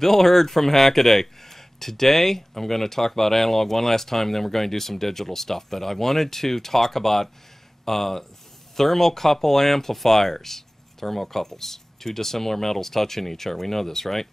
Bil Herd from Hackaday. Today, I'm going to talk about analog one last time, and then we're going to do some digital stuff. But I wanted to talk about uh, thermocouple amplifiers. Thermocouples, two dissimilar metals touching each other. We know this, right?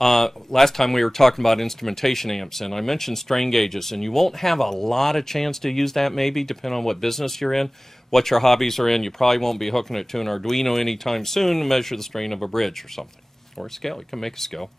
Uh, last time we were talking about instrumentation amps, and I mentioned strain gauges, and you won't have a lot of chance to use that maybe, depending on what business you're in, what your hobbies are in. You probably won't be hooking it to an Arduino anytime soon to measure the strain of a bridge or something, or a scale. You can make a scale.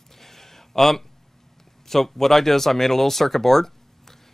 Um, so what I did is I made a little circuit board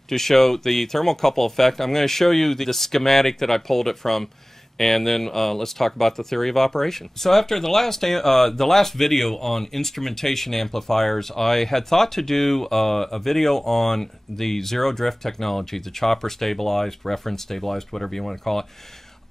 to show the thermocouple effect. I'm going to show you the, schematic that I pulled it from, and then uh, let's talk about the theory of operation. So after the last uh, the last video on instrumentation amplifiers, I had thought to do uh, a video on the zero drift technology, the chopper stabilized, reference stabilized, whatever you want to call it.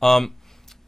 Um,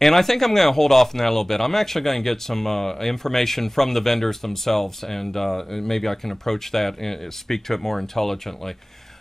and I think I'm going to hold off on that a little bit. I'm actually going to get some uh, information from the vendors themselves, and uh, maybe I can approach that and speak to it more intelligently.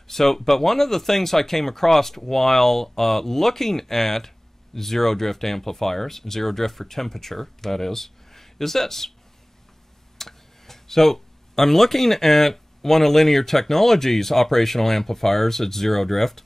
So, but one of the things I came across while uh, looking at zero drift amplifiers, zero drift for temperature, that is, is this. So, I'm looking at one of Linear Technology's operational amplifiers at zero drift,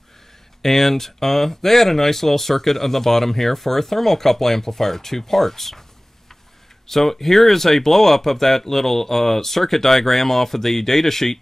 and uh, they had a nice little circuit on the bottom here for a thermocouple amplifier, two parts. So here is a blow up of that little uh, circuit diagram off of the data sheet.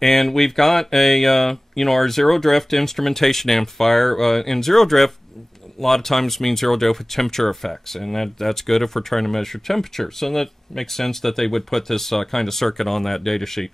And we've got a, uh, you know, our zero drift instrumentation amplifier. Uh, in zero drift, a lot of times means zero drift with temperature effects. And that, that's good if we're trying to measure temperature. So that makes sense that they would put this uh, kind of circuit on that data sheet.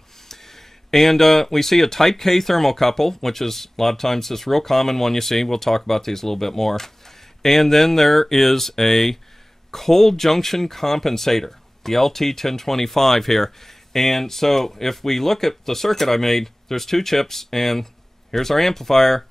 And uh, we see a type K thermocouple, which is a lot of times this real common one you see. We'll talk about these a little bit more. And then there is a cold junction compensator, the LT1025 here. And so if we look at the circuit I made, there's two chips, and here's our amplifier.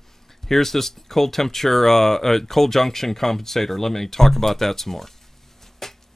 Here's this cold temperature, uh, uh, cold junction compensator. Let me talk about that some more.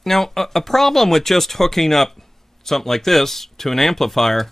Now, a, a problem with just hooking up something like this to an amplifier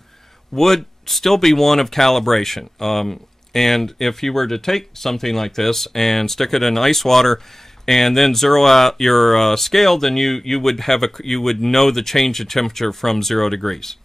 would still be one of calibration. Um, and if you were to take something like this and stick it in ice water and then zero out your uh, scale, then you, you would have a you would know the change in temperature from zero degrees.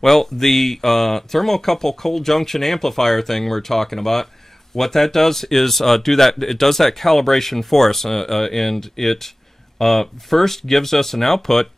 Well, the uh, thermocouple cold junction amplifier thing we're talking about, what that does is uh, do that. It does that calibration for us, uh, uh, and it uh, first gives us an output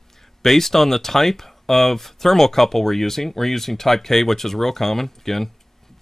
based on the type of thermocouple we're using. We're using type K, which is real common. Again,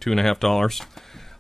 two and a half dollars,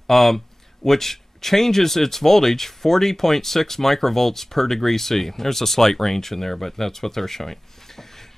um, which changes its voltage 40.6 microvolts per degree C. There's a slight range in there, but that's what they're showing.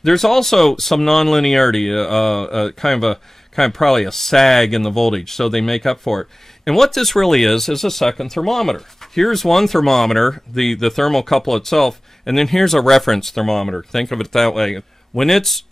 There's also some nonlinearity, uh, uh, kind of a kind of probably a sag in the voltage, so they make up for it. And what this really is is a second thermometer. Here's one thermometer, the the thermocouple itself, and then here's a reference thermometer. Think of it that way. When it's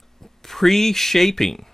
pre-shaping.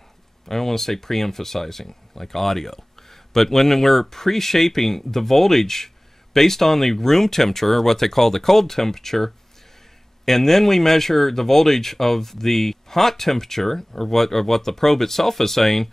I don't want to say pre-emphasizing like audio, but when we're pre-shaping the voltage based on the room temperature, or what they call the cold temperature, and then we measure the voltage of the hot temperature, or what or what the probe itself is saying,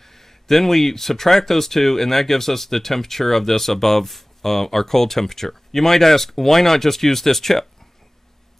then we subtract those two, and that gives us the temperature of this above uh, our cold temperature. You might ask, why not just use this chip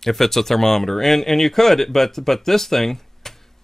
if it's a thermometer? And and you could, but but this thing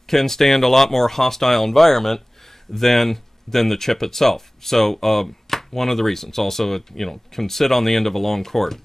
can stand a lot more hostile environment than than the chip itself. So um, one of the reasons. Also, it, you know, can sit on the end of a long cord.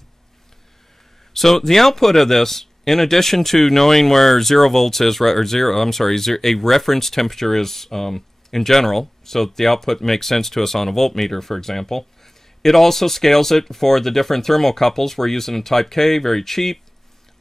So the output of this, in addition to knowing where zero volts is, or zero, I'm sorry, zero, a reference temperature is um, in general, so the output makes sense to us on a voltmeter, for example. It also scales it for the different thermocouples. We're using a type K, very cheap.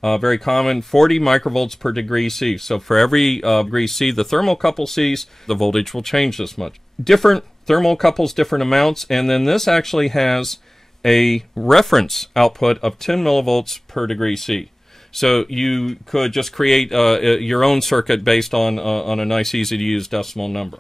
Uh, very common, 40 microvolts per degree C. So for every uh, degree C the thermocouple sees, the voltage will change this much. Different thermocouples, different amounts, and then this actually has a reference output of 10 millivolts per degree C. So you could just create uh, your own circuit based on uh, on a nice, easy to use decimal number.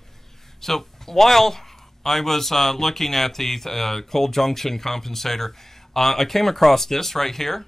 So while I was uh, looking at the uh, cold junction compensator, I came across this right here.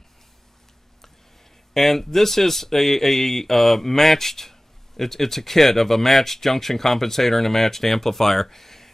And this is a, a uh, matched, it's, it's a kit of a matched junction compensator and a matched amplifier.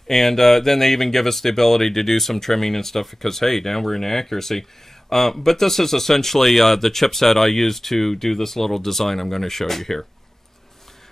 And uh, then they even give us the ability to do some trimming and stuff because, hey, now we're in accuracy. Uh, but this is essentially uh, the chipset I used to do this little design I'm going to show you here.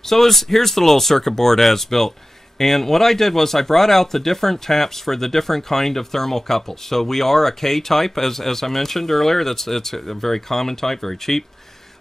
So here's the little circuit board as built. And what I did was I brought out the different taps for the different kind of thermocouples. So we are a K type, as, as I mentioned earlier. That's it's a very common type, very cheap.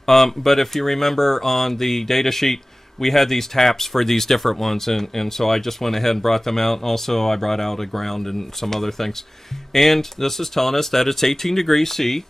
Um, but if you remember on the data sheet, we had these taps for these different ones, and, and so I just went ahead and brought them out. Also, I brought out a ground and some other things. And this is telling us that it's 18 degrees C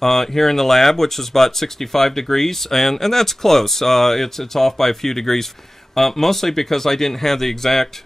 uh, here in the lab, which is about 65 degrees, and, and that's close. Uh, it's, it's off by a few degrees, uh, mostly because I didn't have the exact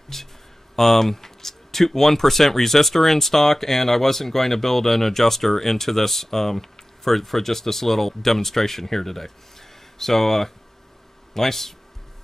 um, two, 1% resistor in stock, and I wasn't going to build an adjuster into this um, for, for just this little demonstration here today. So, uh, nice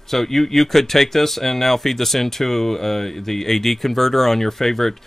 so you, you could take this and now feed this into uh, the AD converter on your favorite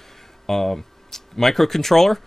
um, microcontroller,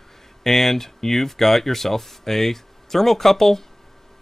and you've got yourself a thermocouple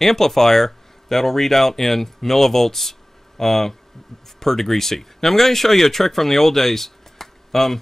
amplifier that'll read out in millivolts uh, per degree C. Now I'm going to show you a trick from the old days um,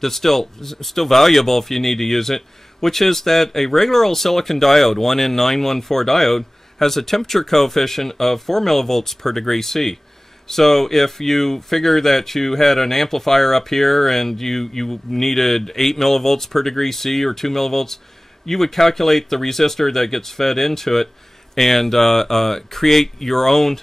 that's still still valuable if you need to use it, which is that a regular old silicon diode, 1N914 diode, has a temperature coefficient of 4 millivolts per degree C. So if you figure that you had an amplifier up here and you, you needed 8 millivolts per degree C or 2 millivolts, you would calculate the resistor that gets fed into it and uh, uh, create your own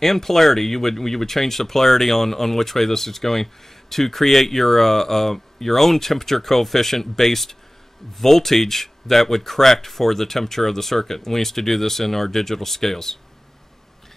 and polarity. You would you would change the polarity on, on which way this is going to create your uh, uh your own temperature coefficient based voltage that would correct for the temperature of the circuit. We used to do this in our digital scales.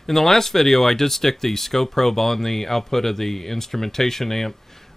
In the last video, I did stick the scope probe on the output of the instrumentation amp,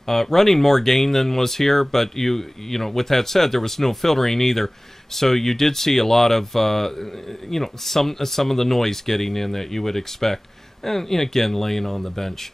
uh, running more gain than was here, but you you know, with that said, there was no filtering either, so you did see a lot of uh, you know some some of the noise getting in that you would expect, and again laying on the bench.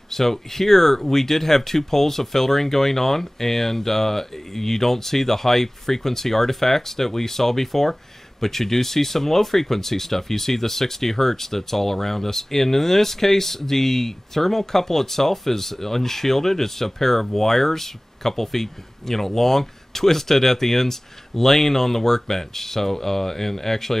So here we did have two poles of filtering going on, and uh, you don't see the high frequency artifacts that we saw before, but you do see some low frequency stuff. You see the 60 hertz that's all around us. And in this case, the thermocouple itself is unshielded. It's a pair of wires, a couple feet, you know, long, twisted at the ends, laying on the workbench. So, uh, and actually,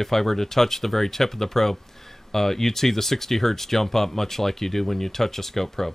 if I were to touch the very tip of the probe, uh, you'd see the 60 hertz jump up much like you do when you touch a scope probe.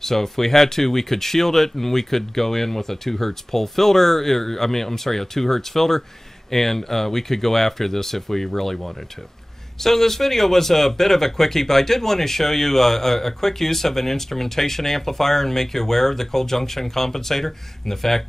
So if we had to, we could shield it and we could go in with a 2 hertz pole filter, or, I mean, I'm sorry, a 2 hertz filter, and uh, we could go after this if we really wanted to. So this video was a bit of a quickie, but I did want to show you a, a, a, quick use of an instrumentation amplifier and make you aware of the cold junction compensator and the fact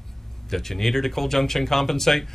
that you needed a cold junction compensate.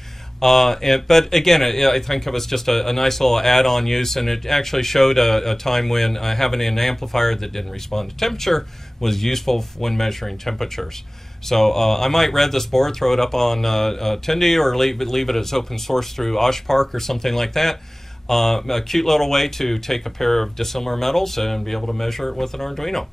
Uh, and, but again, I, I, think it was just a, a nice little add-on use, and it actually showed a, a time when uh, having an amplifier that didn't respond to temperature was useful when measuring temperatures. So uh, I might read this board, throw it up on uh, uh, or leave it, leave it as open source through OSH Park or something like that. Uh, a cute little way to take a pair of dissimilar metals and be able to measure it with an Arduino.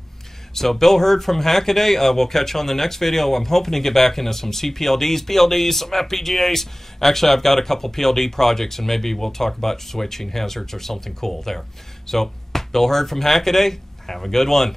So Bil Herd from Hackaday. Uh, we'll catch you on the next video. I'm hoping to get back into some CPLDs, PLDs, some FPGAs. Actually, I've got a couple PLD projects, and maybe we'll talk about switching hazards or something cool there. So Bil Herd from Hackaday. Have a good one.